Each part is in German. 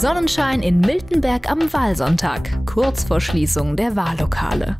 Sonnenschein in Miltenberg am Wahlsonntag, kurz vor Schließung der Wahllokale.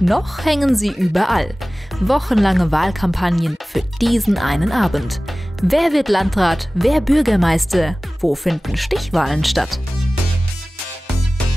Noch hängen sie überall. Wochenlange Wahlkampagnen für diesen einen Abend. Wer wird Landrat? Wer Bürgermeister? Wo finden Stichwahlen statt?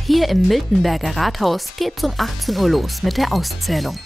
Hier im Miltenberger Rathaus geht's um 18 Uhr los mit der Auszählung.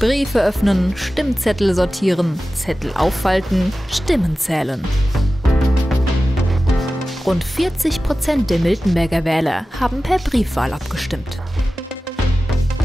Briefe öffnen, Stimmzettel sortieren, Zettel auffalten, Stimmen zählen. Rund 40 Prozent der Miltenberger Wähler haben per Briefwahl abgestimmt.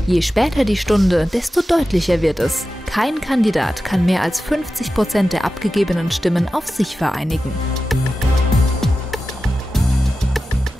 Je später die Stunde, desto deutlicher wird es. Kein Kandidat kann mehr als 50 Prozent der abgegebenen Stimmen auf sich vereinigen.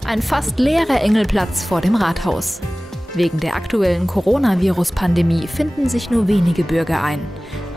Ein fast leerer Engelplatz vor dem Rathaus. Wegen der aktuellen Coronavirus-Pandemie finden sich nur wenige Bürger ein.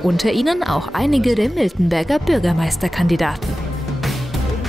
Unter ihnen auch einige der Miltenberger Bürgermeisterkandidaten.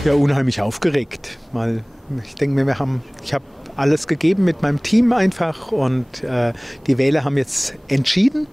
Ja, unheimlich aufgeregt. Mal, ich denke mir, wir haben, ich habe alles gegeben mit meinem Team einfach und äh, die Wähler haben jetzt entschieden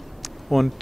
und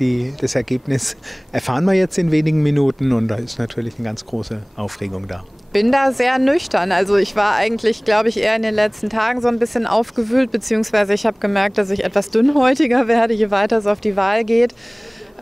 die, das Ergebnis erfahren wir jetzt in wenigen Minuten und da ist natürlich eine ganz große Aufregung da bin da sehr nüchtern. Also ich war eigentlich, glaube ich, eher in den letzten Tagen so ein bisschen aufgewühlt, beziehungsweise ich habe gemerkt, dass ich etwas dünnhäutiger werde, je weiter es auf die Wahl geht.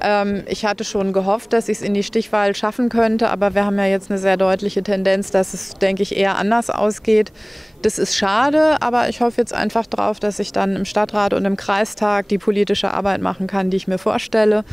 Ähm, ich hatte schon gehofft, dass ich es in die Stichwahl schaffen könnte, aber wir haben ja jetzt eine sehr deutliche Tendenz, dass es, denke ich, eher anders ausgeht. Das ist schade, aber ich hoffe jetzt einfach darauf, dass ich dann im Stadtrat und im Kreistag die politische Arbeit machen kann, die ich mir vorstelle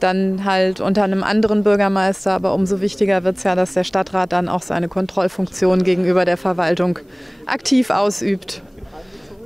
dann halt unter einem anderen Bürgermeister. Aber umso wichtiger wird es ja, dass der Stadtrat dann auch seine Kontrollfunktion gegenüber der Verwaltung aktiv ausübt.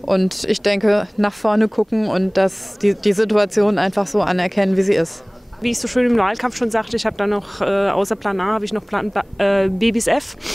Und ich denke, nach vorne gucken und dass die, die Situation einfach so anerkennen, wie sie ist. Wie ich so schön im Wahlkampf schon sagte, ich habe da noch äh, außer Plan A habe ich noch Plan äh, Babys F.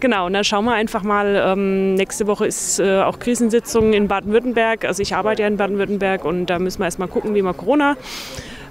Genau, und dann schauen wir einfach mal. Ähm, nächste Woche ist äh, auch Krisensitzung in Baden-Württemberg. Also ich arbeite ja in Baden-Württemberg und da müssen wir erst mal gucken, wie wir Corona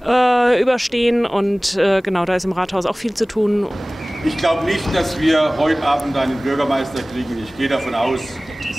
äh, überstehen. Und äh, genau, da ist im Rathaus auch viel zu tun. Ich glaube nicht, dass wir heute Abend einen Bürgermeister kriegen. Ich gehe davon aus,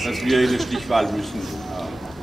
dass wir in eine Stichwahl müssen.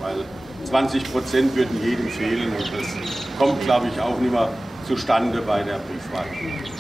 weil 20 Prozent würden jedem fehlen und das kommt, glaube ich, auch nicht mehr zustande bei der Briefwahl.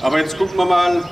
Aber jetzt gucken wir mal,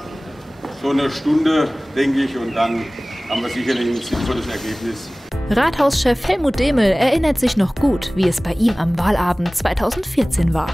so eine Stunde, denke ich, und dann haben wir sicherlich ein sinnvolles Ergebnis. Rathauschef Helmut Demel erinnert sich noch gut, wie es bei ihm am Wahlabend 2014 war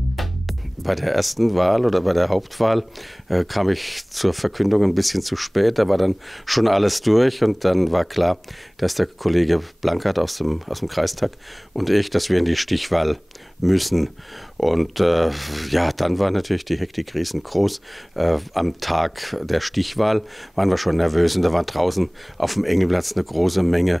bei der ersten Wahl oder bei der Hauptwahl äh, kam ich zur Verkündung ein bisschen zu spät. Da war dann schon alles durch und dann war klar, dass der Kollege Blankert aus dem, aus dem Kreistag und ich, dass wir in die Stichwahl müssen. Und äh, ja, dann war natürlich die Hektik riesengroß. Äh, am Tag der Stichwahl waren wir schon nervös und da war draußen auf dem Engelplatz eine große Menge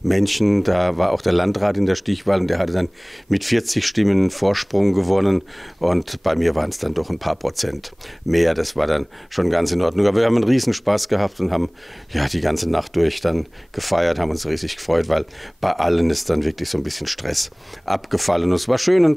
Menschen. Da war auch der Landrat in der Stichwahl und der hatte dann mit 40 Stimmen Vorsprung gewonnen und bei mir waren es dann doch ein paar Prozent mehr. Das war dann schon ganz in Ordnung. Aber wir haben einen Riesenspaß gehabt und haben ja die ganze Nacht durch dann gefeiert, haben uns riesig gefreut, weil bei allen ist dann wirklich so ein bisschen Stress abgefallen. Und es war schön und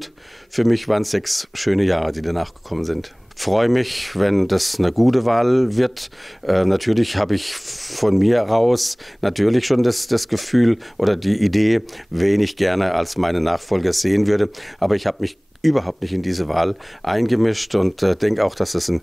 für mich waren es sechs schöne Jahre, die danach gekommen sind freue mich, wenn das eine gute Wahl wird. Äh, natürlich habe ich von mir raus natürlich schon das, das Gefühl oder die Idee, wen ich gerne als meine Nachfolger sehen würde. Aber ich habe mich überhaupt nicht in diese Wahl eingemischt und äh, denke auch, dass es ein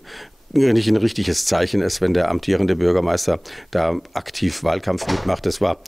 nicht ein richtiges Zeichen ist, wenn der amtierende Bürgermeister da aktiv Wahlkampf mitmacht. Das war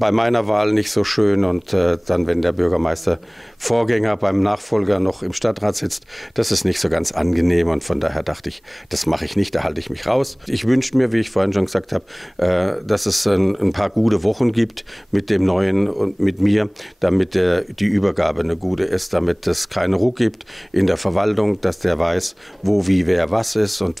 bei meiner Wahl nicht so schön und äh, dann, wenn der Bürgermeister Vorgänger beim Nachfolger noch im Stadtrat sitzt, das ist nicht so ganz angenehm und von daher dachte ich, das mache ich nicht, da halte ich mich raus. Ich wünsche mir, wie ich vorhin schon gesagt habe, äh, dass es ein, ein, paar gute Wochen gibt mit dem Neuen und mit mir, damit der, die Übergabe eine gute ist, damit es keinen Ruck gibt in der Verwaltung, dass der weiß, wo, wie, wer, was ist und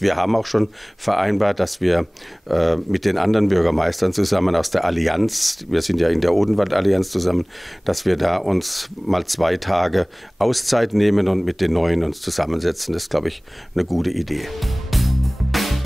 wir haben auch schon vereinbart, dass wir äh, mit den anderen Bürgermeistern zusammen aus der Allianz, wir sind sind ja in der Odenwald-Allianz zusammen, dass wir da uns mal zwei Tage Auszeit nehmen und mit den Neuen uns zusammensetzen. Das ist, glaube ich, eine gute Idee.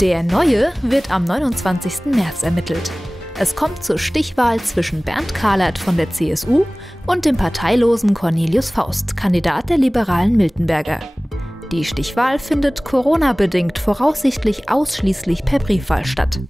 Der Neue wird am 29. März ermittelt. Es kommt zur Stichwahl zwischen Bernd Kahlert von der CSU und dem parteilosen Cornelius Faust, Kandidat der liberalen Miltenberger. Die Stichwahl findet Corona-bedingt voraussichtlich ausschließlich per Briefwahl statt.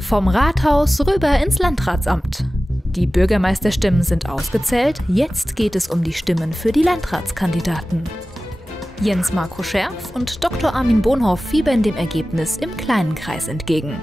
Vom Rathaus rüber ins Landratsamt. Die Bürgermeisterstimmen sind ausgezählt, jetzt geht es um die Stimmen für die Landratskandidaten. Jens Marco Scherf und Dr. Armin Bonhoff fiebern dem Ergebnis im kleinen Kreis entgegen.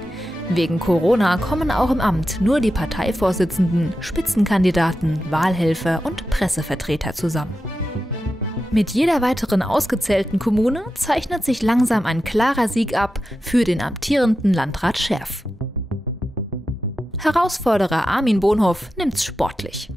Wegen Corona kommen auch im Amt nur die Parteivorsitzenden, Spitzenkandidaten, Wahlhelfer und Pressevertreter zusammen. Mit jeder weiteren ausgezählten Kommune zeichnet sich langsam ein klarer Sieg ab für den amtierenden Landrat Scherf. Herausforderer Armin Bonhoff nimmt's sportlich.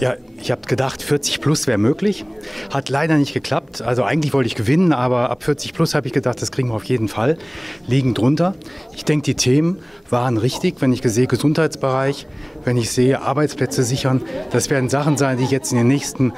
Ja, ich habe gedacht, 40 plus wäre möglich. Hat leider nicht geklappt. Also eigentlich wollte ich gewinnen, aber ab 40 plus habe ich gedacht, das kriegen wir auf jeden Fall. Liegen drunter. Ich denke, die Themen waren richtig. Wenn ich sehe Gesundheitsbereich, wenn ich sehe Arbeitsplätze sichern, das werden Sachen sein, die jetzt in den nächsten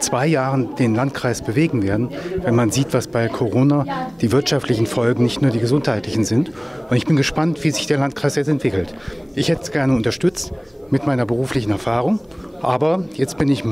zwei Jahren den Landkreis bewegen werden, wenn man sieht, was bei Corona die wirtschaftlichen Folgen, nicht nur die gesundheitlichen sind. Und ich bin gespannt, wie sich der Landkreis jetzt entwickelt. Ich hätte es gerne unterstützt mit meiner beruflichen Erfahrung aber jetzt bin ich,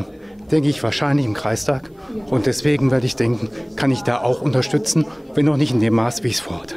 denke ich, wahrscheinlich im Kreistag. Und deswegen werde ich denken, kann ich da auch unterstützen, wenn auch nicht in dem Maß, wie ich es vorhatte.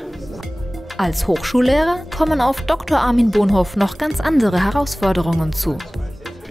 Als Hochschullehrer kommen auf Dr. Armin Bonhoff noch ganz andere Herausforderungen zu.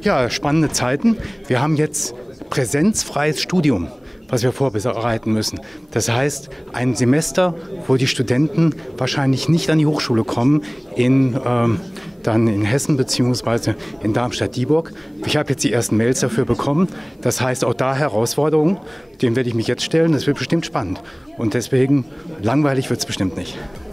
Ja, spannende Zeiten. Wir haben jetzt präsenzfreies Studium was wir vorbereiten müssen. Das heißt, ein Semester, wo die Studenten wahrscheinlich nicht an die Hochschule kommen, in ähm, dann in Hessen bzw. in Darmstadt-Dieburg. Ich habe jetzt die ersten Mails dafür bekommen. Das heißt auch da Herausforderungen, denen werde ich mich jetzt stellen. Das wird bestimmt spannend. Und deswegen langweilig wird es bestimmt nicht.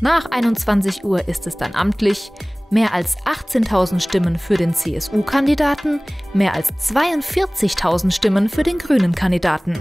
Nach 21 Uhr ist es dann amtlich. Mehr als 18.000 Stimmen für den CSU-Kandidaten, mehr als 42.000 Stimmen für den Grünen-Kandidaten.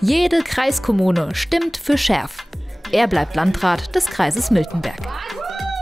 Jede Kreiskommune stimmt für Schärf. Er bleibt Landrat des Kreises Miltenberg.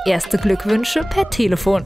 Erste Glückwünsche per Telefon.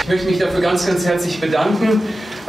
Ich möchte mich dafür ganz, ganz herzlich bedanken.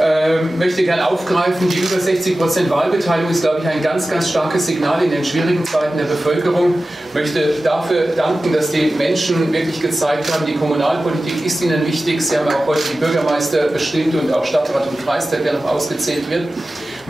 Ähm, möchte gerne aufgreifen, die über 60 Prozent Wahlbeteiligung ist, glaube ich, ein ganz, ganz starkes Signal in den schwierigen Zeiten der Bevölkerung. Möchte dafür danken, dass die Menschen wirklich gezeigt haben, die Kommunalpolitik ist ihnen wichtig. Sie haben auch heute die Bürgermeister bestimmt und auch Stadtrat und Kreistag, der noch ausgezählt wird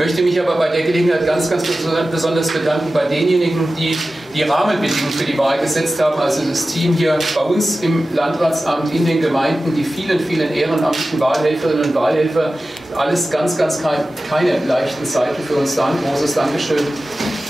möchte mich aber bei der Gelegenheit ganz, ganz besonders bedanken bei denjenigen, die die Rahmenbedingungen für die Wahl gesetzt haben, also das Team hier bei uns im Landratsamt, in den Gemeinden, die vielen, vielen ehrenamtlichen Wahlhelferinnen und Wahlhelfer, alles ganz, ganz kein, keine leichten Zeiten für uns da. Ein großes Dankeschön.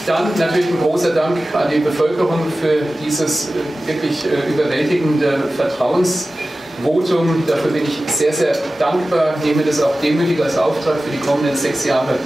Dann natürlich ein großer Dank an die Bevölkerung für dieses äh, wirklich äh, überwältigende Vertrauensvotum. Dafür bin ich sehr, sehr dankbar, nehme das auch demütig als Auftrag für die kommenden sechs Jahre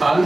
an.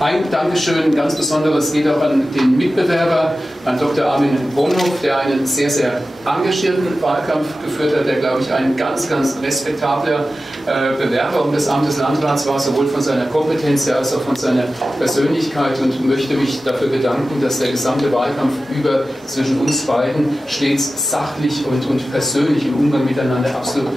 Ein Dankeschön, ganz besonderes geht auch an den Mitbewerber, an Dr. Armin Bonhoff, der einen sehr, sehr engagierten Wahlkampf geführt hat, der, glaube ich, ein ganz, ganz respektabler äh, Bewerber um das Amt des Landrats war, sowohl von seiner Kompetenz her als auch von seiner Persönlichkeit und möchte mich dafür bedanken, dass der gesamte Wahlkampf über zwischen uns beiden stets sachlich und, und persönlich im Umgang miteinander absolut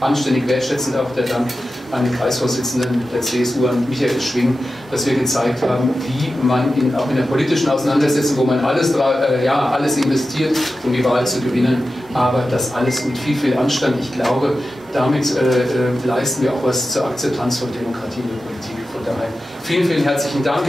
anständig wertschätzend auch der Dank an den Kreisvorsitzenden der CSU, an Michael Schwing, dass wir gezeigt haben, wie man in, auch in der politischen Auseinandersetzung, wo man alles, äh, ja, alles investiert, um die Wahl zu gewinnen, aber das alles mit viel, viel Anstand. Ich glaube, damit äh, äh, leisten wir auch was zur Akzeptanz von Demokratie in der Politik. Von daher vielen, vielen herzlichen Dank.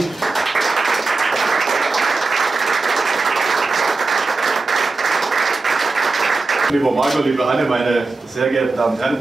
Lieber Marco, liebe Anne, meine sehr geehrten Damen und Herren,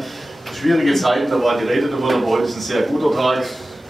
schwierige Zeiten, da war die Rede davon, aber heute ist ein sehr guter Tag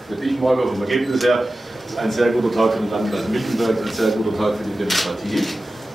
für dich, Marco, vom Ergebnis her. Ist ein sehr guter Tag für den Landkreis Mittenberg, ein sehr guter Tag für die Demokratie.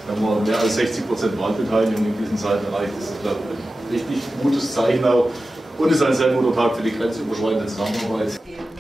Wenn man mehr als 60 Prozent Wahlbeteiligung in diesen Zeiten erreicht, ist das, glaube ich, ein richtig gutes Zeichen auch. Und es ist ein sehr guter Tag für die grenzüberschreitende Zusammenarbeit.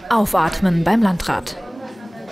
Aufatmen beim Landrat.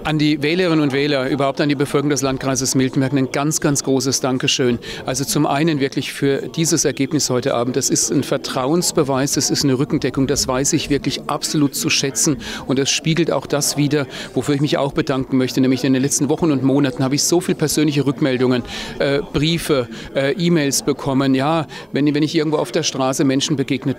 An die Wählerinnen und Wähler, überhaupt an die Bevölkerung des Landkreises Miltenberg ein ganz, ganz großes Dankeschön. Also zum einen wirklich für dieses Ergebnis heute Abend. Das ist ein Vertrauensbeweis, das ist eine Rückendeckung, das weiß ich wirklich absolut zu schätzen. Und es spiegelt auch das wider, wofür ich mich auch bedanken möchte. Nämlich in den letzten Wochen und Monaten habe ich so viele persönliche Rückmeldungen, äh, Briefe, äh, E-Mails bekommen. Ja, wenn, wenn ich irgendwo auf der Straße Menschen begegnet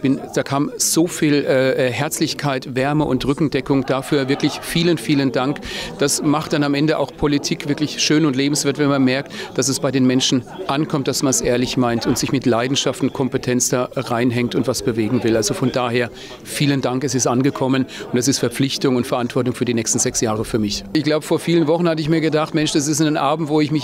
bin, da kam so viel äh, Herzlichkeit, Wärme und Rückendeckung. Dafür wirklich vielen, vielen Dank. Das macht dann am Ende auch Politik wirklich schön und lebenswert, wenn man merkt, dass es bei den Menschen ankommt, dass man es ehrlich meint und sich mit Leidenschaft und Kompetenz da reinhängt und was bewegen will. Also von daher vielen Dank, es ist angekommen und es ist Verpflichtung und Verantwortung für die nächsten sechs Jahre für mich. Ich glaube, vor vielen Wochen hatte ich mir gedacht, Mensch, das ist ein Abend, wo ich mich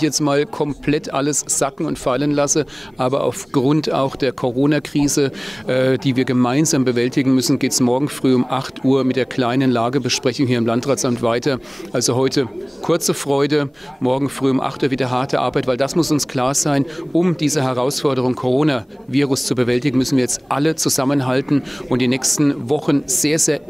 jetzt mal komplett alles sacken und fallen lasse. Aber aufgrund auch der Corona-Krise, äh, die wir gemeinsam bewältigen müssen, geht es morgen früh um 8 Uhr mit der kleinen Lagebesprechung hier im Landratsamt weiter. Also heute kurze Freude, morgen früh um 8 Uhr wieder harte Arbeit, weil das muss uns klar sein, um diese Herausforderung Coronavirus zu bewältigen, müssen wir jetzt alle zusammenhalten und die nächsten Wochen sehr, sehr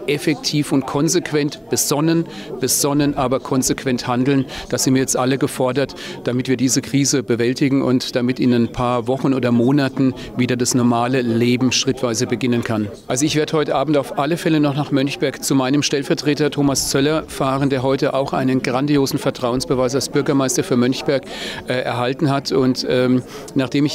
effektiv und konsequent besonnen, besonnen, aber konsequent handeln. Da sind wir jetzt alle gefordert, damit wir diese Krise bewältigen und damit in ein paar Wochen oder Monaten wieder das normale Leben schrittweise beginnen kann. Also ich werde heute Abend auf alle Fälle noch nach Mönchberg zu meinem Stellvertreter Thomas Zöller fahren, der heute auch einen grandiosen Vertrauensbeweis als Bürgermeister für Mönchberg äh, erhalten hat. Und ähm, nachdem ich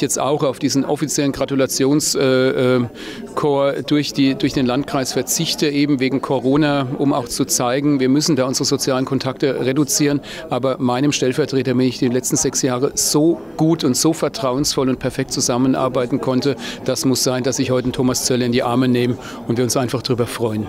jetzt auch auf diesen offiziellen Gratulationschor äh, äh, durch, durch den Landkreis verzichte, eben wegen Corona, um auch zu zeigen, wir müssen da unsere sozialen Kontakte reduzieren. Aber meinem Stellvertreter bin ich die letzten sechs Jahre so gut und so vertrauensvoll und perfekt zusammenarbeiten konnte. Das muss sein, dass ich heute Thomas Zöller in die Arme nehme und wir uns einfach darüber freuen.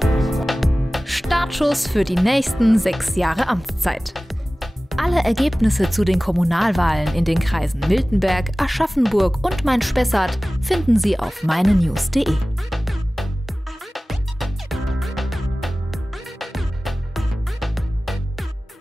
Startschuss für die nächsten sechs Jahre Amtszeit. Alle Ergebnisse zu den Kommunalwahlen in den Kreisen Miltenberg, Aschaffenburg und Main-Spessart finden Sie auf meinenews.de.